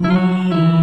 It's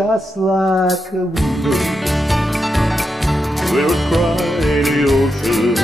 just like a river will cry the ocean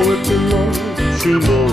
with the love you know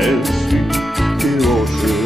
and sweet devotion.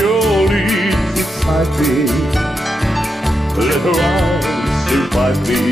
Your lips excite me, let her eyes invite me.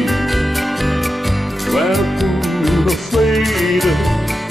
A fool afraid,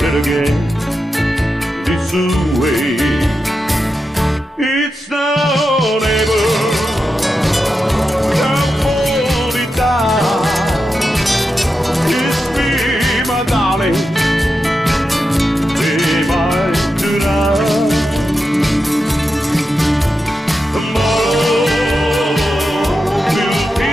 then again, this way.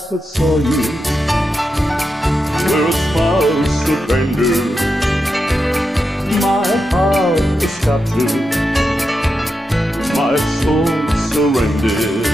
I first saw you. Where a smile so tender, my heart was captured, my soul surrendered.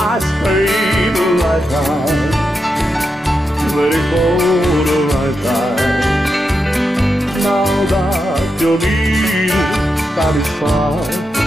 I stayed a lifetime, waiting for the right time. Now that your need satisfied,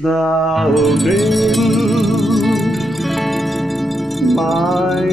Now, neighbor, my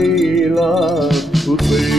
love will be.